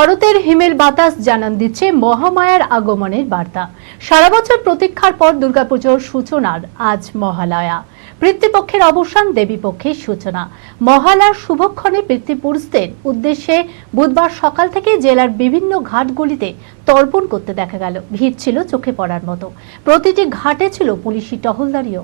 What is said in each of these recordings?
শরতের হিমেল বাতাস জানান দিচ্ছে মহামায়ার আগমনের বার্তা। সারা বছর প্রতীক্ষার পর দুর্গাপুজোর সূচনার আজ মহালয়া। পিতৃপক্ষের অবসান দেবীপক্ষের সূচনা। মহালয়ার শুভক্ষণে পিতৃপুরুষদের উদ্দেশ্যে বুধবার সকাল থেকে জেলার বিভিন্ন ঘাটগুলিতে তর্পণ করতে দেখা গেল। ভিড় ছিল চোখে পড়ার মতো। প্রতিটি ঘাটে ছিল পুলিশি টহলদারিও।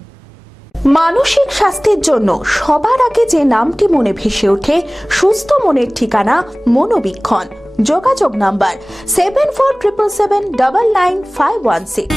মানসিক স্বাস্থ্যের জন্য সবার আগে যে নামটি মনে ভেসে ওঠে, সুস্থ মনের ঠিকানা মনোবীক্ষণ। যোগাযোগ number seven four triple seven double nine five one six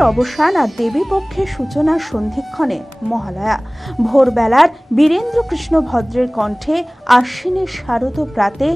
পিতৃপক্ষের অবসান আর দেবী পক্ষের সূচনার সন্ধিক্ষণে মহালয়া। ভোরবেলার বীরেন্দ্র কৃষ্ণ ভদ্রের কণ্ঠে আশ্বিনের শারদ প্রাতে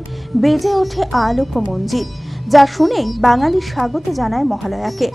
বেজে ওঠে আলোক মঞ্জিল যা শুনেই বাঙালি স্বাগত জানায় মহালয়াকে।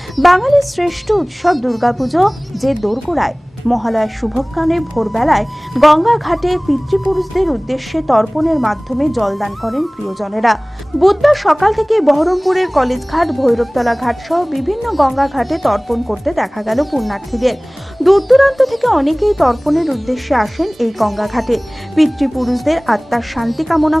বাঙালির শ্রেষ্ঠ উৎসব দুর্গাপুজো যে দোরগোড়ায় মহালয়ার শুভক্ষণে ভোরবেলায় গঙ্গা ঘাটে পিতৃপুরুষদের উদ্দেশ্যে তর্পণের মাধ্যমে জলদান করেন প্রিয়জনেরা। বুধবার সকাল থেকে বহরমপুরের কলেজঘাট ভৈরবতলা ঘাট সহ বিভিন্ন গঙ্গা ঘাটে তর্পণ করতে দেখা গেল পুণ্যার্থীদের। দূর দূরান্ত থেকে অনেকেই তর্পণের উদ্দেশ্যে আসেন এই গঙ্গা ঘাটে। পিতৃপুরুষদের আত্মার শান্তি কামনা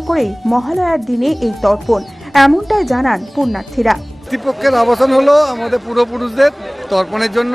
করেই মহালয়ার দিনে এই তর্পণ, এমনটাই জানান পুণ্যার্থীরা। কর্তৃপক্ষের অবসান হলো আমাদের পূর্বপুরুষদের তর্পণের জন্য।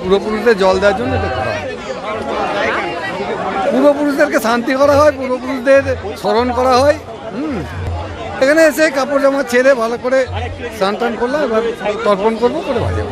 পূর্বপুরুষদের জল দেওয়ার জন্য এটা করা হয়। পূর্বপুরুষদেরকে শান্তি করা হয় পূর্বপুরুষদের স্মরণ করা হয় হুম। এখানে এসে কাপড় জামা ছেড়ে ভালো করে স্নান টান করলাম এবার তর্পণ করব করে বাজে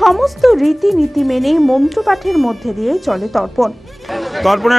সমস্ত রীতিনীতি মেনে মন্ত্র পাঠের মধ্যে দিয়ে চলে তর্পণ। তর্পণে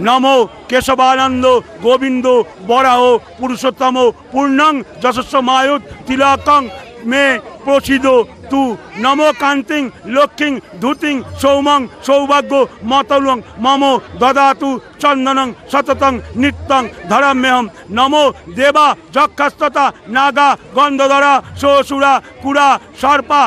নম কেশবানন্দ গোবিন্দ বরাহ পুরুষোত্তম পূর্ণং যশস্ব মায়ুত তিলকং মে প্রসিদ তু নম কান্তিং, লক্ষ্মীং, ধুতিং, সৌমং, সৌভাগ্য মতলং মম, দদাতু, চন্দনং, সততং, নিত্যং, ধরাম্যহম, নম দেবা, যক্ষাস্ততা, নাগা, গন্ধধরা শ্বশুরা কুড়া, সর্পা,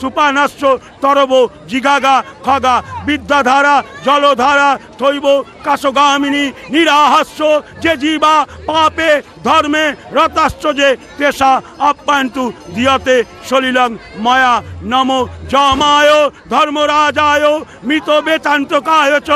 সুপানাস্য তরব জিগাগা খগা বিদ্যাধারা জলধারা থৈব কাশগামিনী নিরাহাস্য যে জীবা পাপে ধর্মে রতাশ্চ যে তেষা আপ্যায়ন্তু দিয়তে সলিলং মায়া নম জমায় ধর্মরাজায় মৃত বেতান্তকায় চ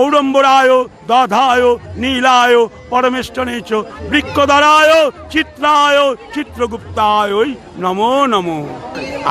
ঔড়ম্বরায়, দধায়, নীলায় পরমেষ্টনে চ বৃক্ষধরায় চিত্রায়, চিত্রগুপ্তায় নমো নমো।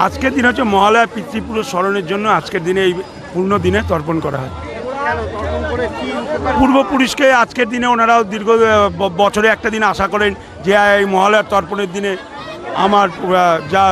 আজকের দিন হচ্ছে মহালয়া পিতৃপুরুষ স্মরণের জন্য আজকের দিনে এই পূর্ণ দিনে তর্পণ করা হয়। পূর্বপুরুষকে আজকের দিনে ওনারাও দীর্ঘ বছরে একটা দিন আশা করেন যে, এই মহালয়ার তর্পণের দিনে আমার যা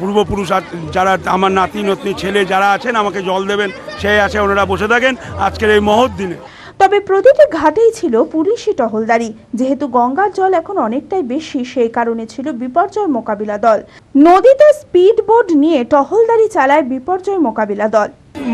পূর্বপুরুষ আর যারা আমার নাতি নতনি ছেলে যারা আছেন আমাকে জল দেবেন সেই আছে ওনারা বসে থাকেন আজকের এই মহৎ দিনে। তবে প্রতিটি ঘাটেই ছিল পুলিশি টহলদারি। যেহেতু গঙ্গার জল এখন অনেকটাই বেশি সেই কারণে ছিল বিপর্যয় মোকাবিলা দল। নদীতে স্পিড বোট নিয়ে টহলদারি চালায় বিপর্যয় মোকাবিলা দল।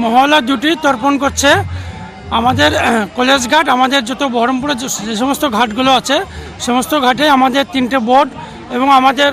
মহলা দুটি তর্পণ করছে। আমাদের কলেজ ঘাট আমাদের যত বহরমপুরের যে যে সমস্ত ঘাটগুলো আছে সমস্ত ঘাটে আমাদের তিনটে বোর্ড এবং আমাদের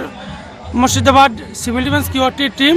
Murshidabad civil defence QRT team,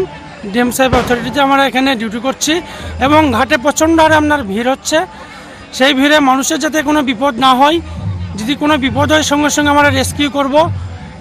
DM সাহেব অথরিটিতে আমরা এখানে ডিউটি করছি এবং ঘাটে প্রচণ্ড হারে আপনার ভিড় হচ্ছে। সেই ভিড়ে মানুষের যাতে কোনো বিপদ না হয়, যদি কোনো বিপদ হয় সঙ্গে সঙ্গে আমরা রেস্কিউ করব।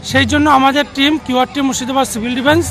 সেই জন্য আমাদের team QRT Murshidabad civil defence,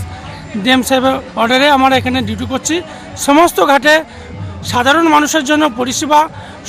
DM সাহেবের অর্ডারে আমরা এখানে ডিউটি করছি। সমস্ত ঘাটে সাধারণ মানুষের জন্য পরিষেবা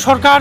সরকার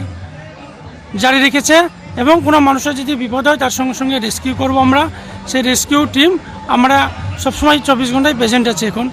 জারি রেখেছে। এবং কোনো মানুষের যদি বিপদ হয়, তার সঙ্গে সঙ্গে রেস্কিউ করব আমরা। সেই রেস্কিউ টিম আমরা সবসময় চব্বিশ ঘন্টায় প্রেজেন্ট আছি এখন।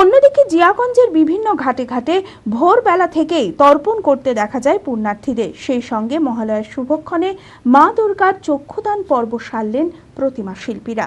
অন্যদিকে জিয়াগঞ্জের বিভিন্ন ঘাটে ঘাটে ভোরবেলা থেকেই তর্পণ করতে দেখা যায় পুণ্যার্থীদের। সেই সঙ্গে মহালয়ার শুভক্ষণে মা দুর্গার চক্ষুদান পর্ব সারলেন প্রতিমা শিল্পীরা।